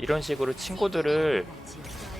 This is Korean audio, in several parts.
이런 식으로 친구들을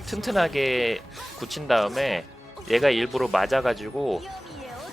튼튼하게 굳힌 다음에 얘가 일부러 맞아가지고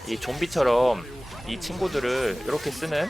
이 좀비처럼 이 친구들을 이렇게 쓰는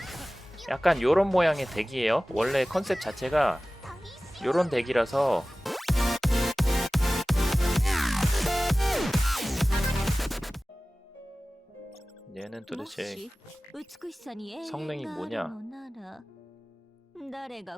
약간 요런 모양의 덱이에요. 원래 컨셉 자체가 요런 덱이라서 얘는 도대체 성능이 뭐냐?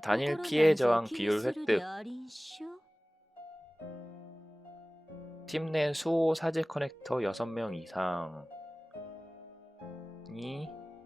단일 피해 저항 비율 획득. 팀 내 수호 사제 커넥터 6명 이상이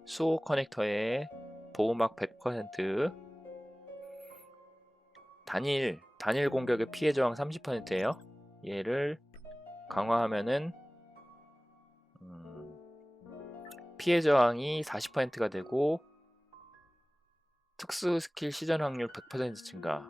수호 커넥터에 보호막 100% 단일 단일 공격의 피해 저항 30%예요. 얘를 강화하면은 음, 피해 저항이 40%가 되고 특수 스킬 시전 확률 100% 증가.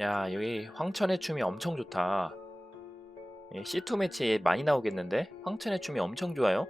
야, 여기 황천의 춤이 엄청 좋다. 예, C2 매치에 많이 나오겠는데? 황천의 춤이 엄청 좋아요.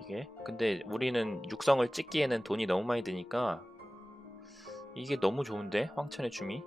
이게. 근데 우리는 육성을 찍기에는 돈이 너무 많이 드니까 이게 너무 좋은데? 황천의 춤이.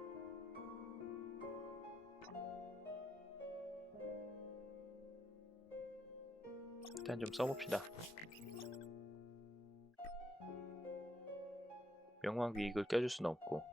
일단 좀 써봅시다. 명왕 비익을 껴줄 수는 없고.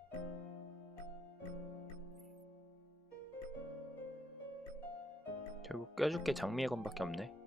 결국 껴줄 게 장미의 건밖에 없네.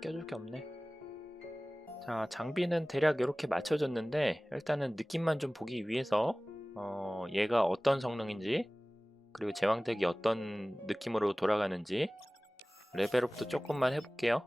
껴줄 게 없네. 자, 장비는 대략 이렇게 맞춰졌는데 일단은 느낌만 좀 보기 위해서 어, 얘가 어떤 성능인지 그리고 제왕덱이 어떤 느낌으로 돌아가는지 레벨업도 조금만 해볼게요.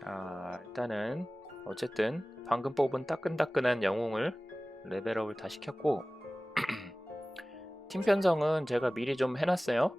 자, 일단은 어쨌든 방금 뽑은 따끈따끈한 영웅을 레벨업을 다 시켰고 팀 편성은 제가 미리 좀 해놨어요.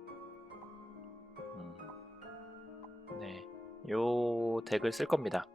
요 덱을 쓸 겁니다.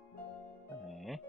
네.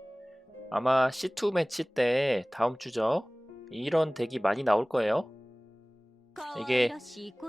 아마 C2 매치 때 다음 주죠. 이런 덱이 많이 나올 거예요. 이게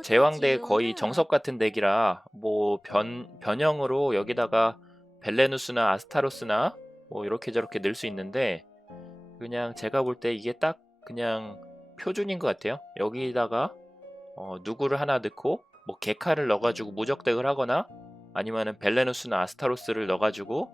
제왕대 거의 정석 같은 덱이라 뭐 변, 변형으로 여기다가 벨레누스나 아스타로스나 뭐 이렇게 저렇게 넣을 수 있는데 그냥 제가 볼 때 이게 딱 그냥 표준인 것 같아요. 여기다가 어, 누구를 하나 넣고 뭐 게카를 넣어가지고 무적덱을 하거나 아니면은 벨레누스나 아스타로스를 넣어가지고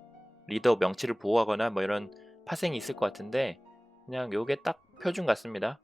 리더 명치를 보호하거나 뭐 이런 파생이 있을 것 같은데 그냥 요게 딱 표준 같습니다.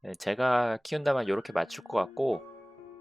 네, 제가 키운다면 이렇게 맞출 것 같고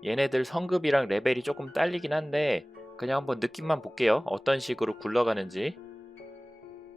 얘네들 성급이랑 레벨이 조금 딸리긴 한데 그냥 한번 느낌만 볼게요. 어떤 식으로 굴러가는지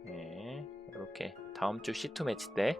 네, 이렇게 다음 주 C2 매치 때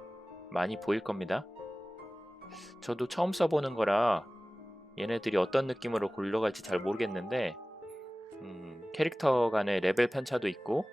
많이 보일 겁니다. 저도 처음 써보는 거라 얘네들이 어떤 느낌으로 굴러갈지 잘 모르겠는데 음, 캐릭터 간의 레벨 편차도 있고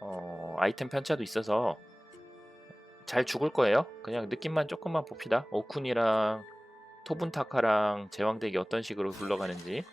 어, 아이템 편차도 있어서 잘 죽을 거예요. 그냥 느낌만 조금만 봅시다. 오쿤이랑 토분타카랑 제왕덱이 어떤 식으로 굴러가는지.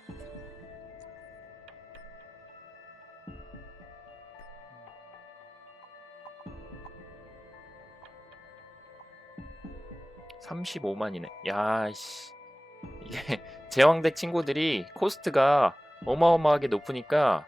(35만이네) 야씨 이게 제왕덱 친구들이 코스트가 어마어마하게 높으니까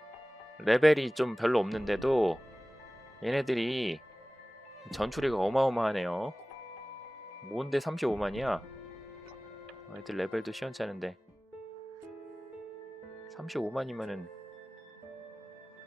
레벨이 좀 별로 없는데도 얘네들이 전투리가 어마어마하네요. 뭔데 35만이야? 애들 레벨도 시원찮은데 35만이면은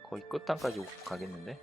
거의 끝단까지 가겠는데?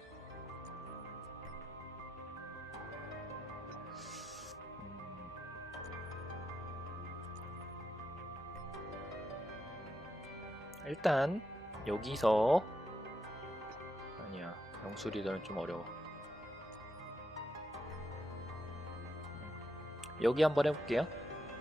일단 여기서 아니야 영수 리더는 좀 어려워. 여기 한번 해볼게요.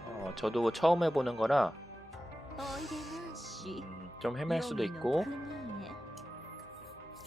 어, 저도 처음 해보는 거라 음, 좀 헤맬 수도 있고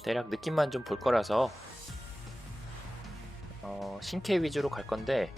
대략 느낌만 좀 볼 거라서 어, 신캐 위주로 갈 건데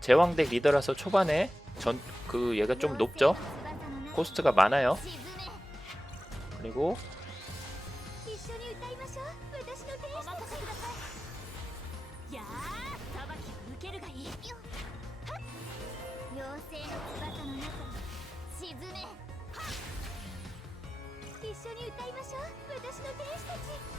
제왕덱 리더라서 초반에 전 그 얘가 좀 높죠? 코스트가 많아요. 그리고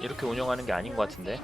이렇게 운영하는 게 아닌 것 같은데?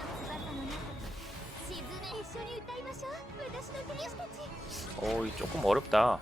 오, 조금 어렵다.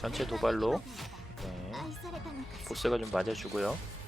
전체 도발로. 네. 보스가 좀 맞아주고요.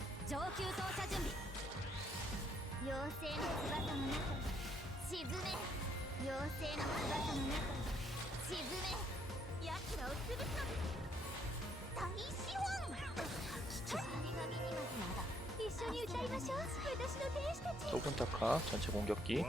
아, 아, 아, 좁은 타카 전체 공격기?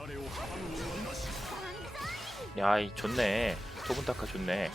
야이 좋네. 좁은 타카 좋네.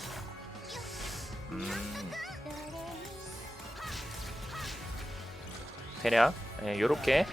음. 대략 예, 요렇게?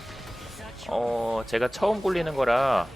어 제가 처음 굴리는 거라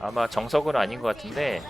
아마 정석은 아닌 것 같은데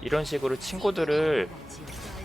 이런 식으로 친구들을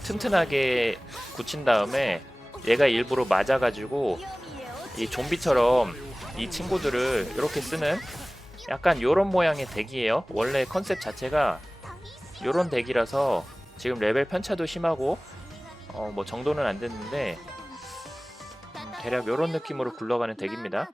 튼튼하게 굳힌 다음에 얘가 일부러 맞아가지고 이 좀비처럼 이 친구들을 이렇게 쓰는 약간 요런 모양의 덱이에요. 원래 컨셉 자체가 요런 덱이라서 지금 레벨 편차도 심하고 어 뭐 정도는 안 됐는데 음, 대략 요런 느낌으로 굴러가는 덱입니다.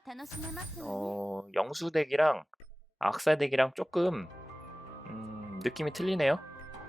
어 영수 덱이랑 악사 덱이랑 조금 음, 느낌이 틀리네요.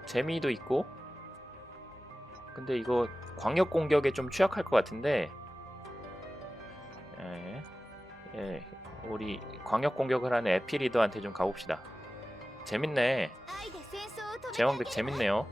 재미도 있고 근데 이거 광역 공격에 좀 취약할 것 같은데 예, 예, 우리 광역 공격을 하는 에피리더한테 좀 가봅시다. 재밌네. 제왕덱 재밌네요.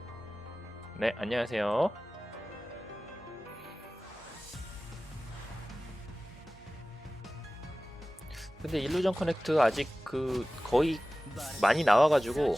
네, 안녕하세요. 근데 일루전 커넥트 아직 그 거의 많이 나와가지고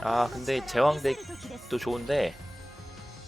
아 근데 제왕덱도 좋은데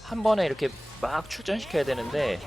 한 번에 이렇게 막 출전시켜야 되는데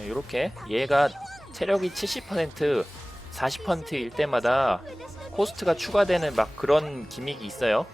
이렇게 얘가 체력이 70% 40%일 때마다 코스트가 추가되는 막 그런 기믹이 있어요.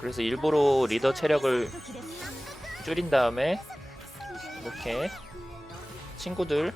그래서 일부러 리더 체력을 줄인 다음에 이렇게 친구들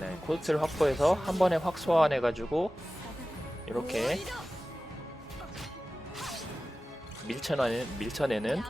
네, 코스트를 확보해서 한 번에 확 소환해가지고 이렇게 밀쳐내는 밀쳐내는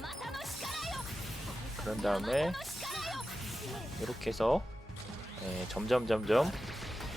그런 다음에 이렇게 해서 예, 점점 점점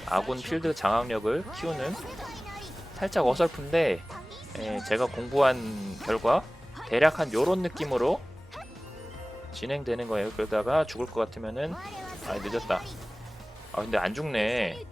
아군 필드 장악력을 키우는 살짝 어설픈데 예, 제가 공부한 결과 대략 한 요런 느낌으로 진행되는 거예요. 그러다가 죽을 것 같으면은 아 늦었다. 아 근데 안 죽네.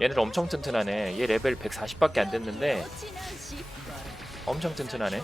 얘네들 엄청 튼튼하네. 얘 레벨 140밖에 안 됐는데 엄청 튼튼하네.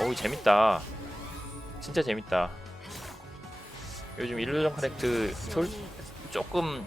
어우 재밌다. 진짜 재밌다. 요즘 일루전 커넥트 솔, 조금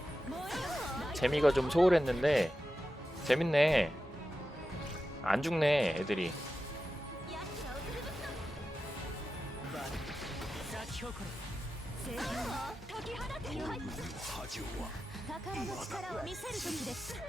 재미가 좀 소홀했는데 재밌네. 안 죽네 애들이.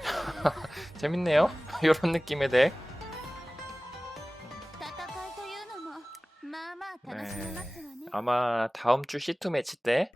재밌네요 이런 느낌의 덱. 아마 다음 주 C2 매치 때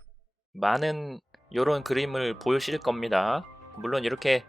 많은 요런 그림을 보여실 겁니다. 물론 이렇게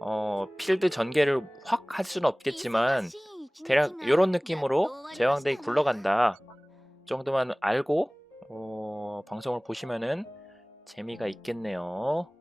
어, 필드 전개를 확 할 수는 없겠지만 대략 요런 느낌으로 제왕덱이 굴러간다 정도만 알고 어, 방송을 보시면은 재미가 있겠네요.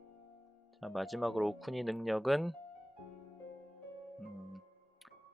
자, 마지막으로 오쿠니 능력은 음,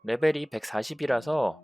레벨이 140이라서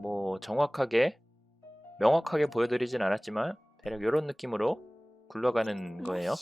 뭐 정확하게 명확하게 보여드리진 않았지만 대략 이런 느낌으로 굴러가는 거예요.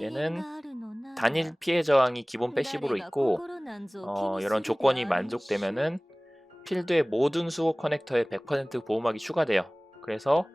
얘는 단일 피해 저항이 기본 패시브로 있고 어, 이런 조건이 만족되면은 필드의 모든 수호 커넥터에 100% 보호막이 추가돼요. 그래서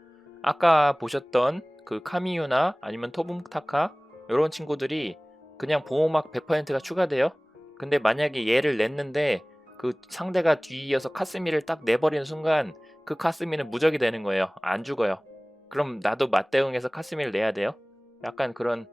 아까 보셨던 그 카미유나 아니면 토붕타카 이런 친구들이 그냥 보호막 100%가 추가돼요. 근데 만약에 얘를 냈는데 그 상대가 뒤이어서 카스미를 딱 내버리는 순간 그 카스미는 무적이 되는 거예요. 안 죽어요. 그럼 나도 맞대응해서 카스미를 내야 돼요. 약간 그런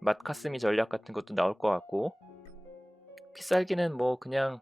맛 카스미 전략 같은 것도 나올 것 같고 피살기는 뭐 그냥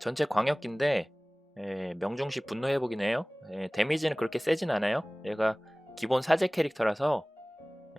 전체 광역기인데 예, 명중시 분노 회복이 네요. 예, 데미지는 그렇게 세진 않아요. 얘가 기본 사제 캐릭터라서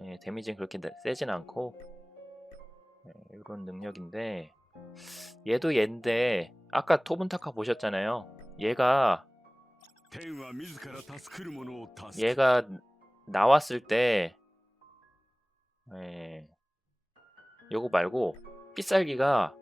예, 데미지는 그렇게 나- 세진 않고 예, 이런 능력인데 얘도 얘인데 아까 토분타카 보셨잖아요. 얘가 얘가 나왔을 때 예, 요거 말고 삐살기가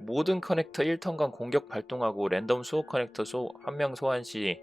모든 커넥터 1턴간 공격 발동하고 랜덤 수호 커넥터 소, 한 명 소환 시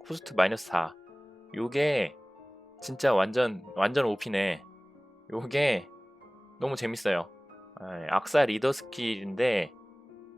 코스트 마이너스 4 요게 진짜 완전 완전 오피네. 요게 너무 재밌어요. 예, 악사 리더 스킬인데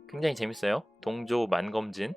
굉장히 재밌어요. 동조 만검진.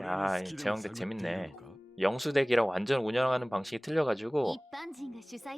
야, 이 재왕덱 재밌네. 영수덱이랑 완전 운영하는 방식이 틀려가지고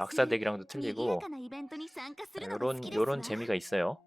악사덱이랑도 틀리고 이런 요런 재미가 있어요.